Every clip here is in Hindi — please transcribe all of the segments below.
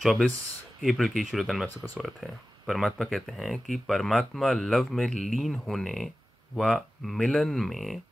चौबीस अप्रैल की शुरुआत में आपका स्वागत है। परमात्मा कहते हैं कि परमात्मा लव में लीन होने व मिलन में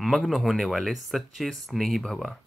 मग्न होने वाले सच्चे स्नेही भवा।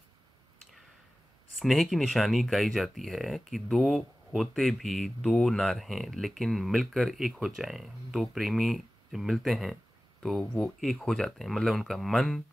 स्नेह की निशानी गाई जाती है कि दो होते भी दो ना रहें, लेकिन मिलकर एक हो जाएँ। दो प्रेमी जब मिलते हैं तो वो एक हो जाते हैं। मतलब उनका मन,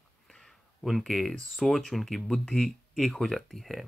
उनके सोच, उनकी बुद्धि एक हो जाती है।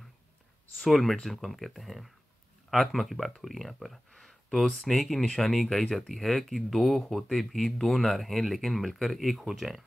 सोलमेट जिनको हम कहते हैं। आत्मा की बात हो रही है यहाँ पर। तो स्नेह की निशानी गाई जाती है कि दो होते भी दो ना रहें, लेकिन मिलकर एक हो जाएँ।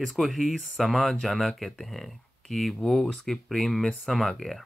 इसको ही समा जाना कहते हैं कि वो उसके प्रेम में समा गया।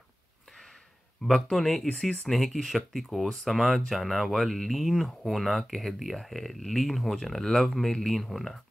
भक्तों ने इसी स्नेह की शक्ति को समा जाना व लीन होना कह दिया है। लीन हो जाना, लव में लीन होना।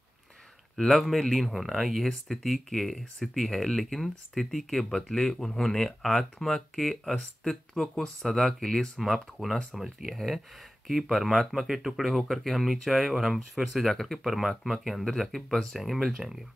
लव में लीन होना यह स्थिति के, स्थिति है, लेकिन स्थिति के बदले उन्होंने आत्मा के अस्तित्व को सदा के लिए समाप्त होना समझ लिया है कि परमात्मा के टुकड़े होकर के हम नीचे आए और हम फिर से जाकर के परमात्मा के अंदर जाके बस जाएँगे, मिल जाएँगे।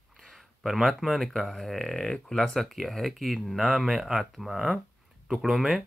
परमात्मा ने कहा है, खुलासा किया है कि ना मैं आत्मा टुकड़ों में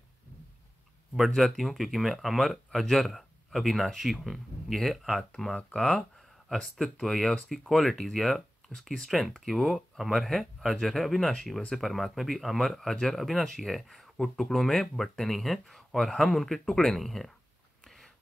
बढ़ जाती हूँ, क्योंकि मैं अमर, अजर, अविनाशी हूँ। यह आत्मा का अस्तित्व या उसकी क्वालिटीज़ या उसकी स्ट्रेंथ कि वो अमर है, अजर है, अविनाशी वैसे परमात्मा भी अमर, अजर, अविनाशी है। वो टुकड़ों में बढ़ते नहीं हैं और हम उनके टुकड़े नहीं हैं।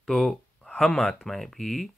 तो हम आत्माएँ भी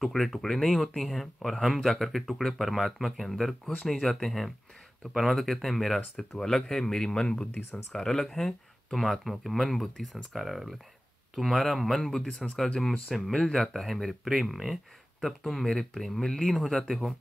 टुकड़े टुकड़े नहीं होती हैं और हम जाकर के टुकड़े परमात्मा के अंदर घुस नहीं जाते हैं। तो परमात्मा कहते हैं, मेरा अस्तित्व अलग है, मेरी मन बुद्धि संस्कार अलग है, तुम आत्माओं के मन बुद्धि संस्कार अलग है। तुम्हारा मन बुद्धि संस्कार जब मुझसे मिल जाता है मेरे प्रेम में तब तुम मेरे प्रेम में लीन हो जाते हो।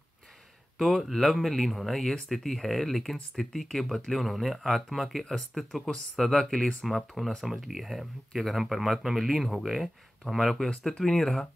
तो लव में लीन होना यह स्थिति है, लेकिन स्थिति के बदले उन्होंने आत्मा के अस्तित्व को सदा के लिए समाप्त होना समझ लिया है कि अगर हम परमात्मा में लीन हो गए तो हमारा कोई अस्तित्व ही नहीं रहा।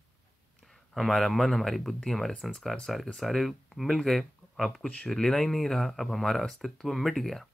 हमारा मन, हमारी बुद्धि, हमारे संस्कार सारे के सारे मिल गए। अब कुछ लेना ही नहीं रहा, अब हमारा अस्तित्व मिट गया।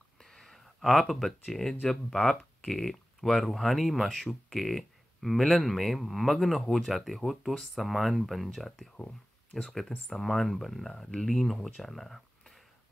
आप बच्चे, जब बाप के व रूहानी माशूक के मिलन में मग्न हो जाते हो तो समान बन जाते हो। इसको कहते हैं समान बनना, लीन हो जाना।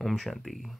ओम शांति।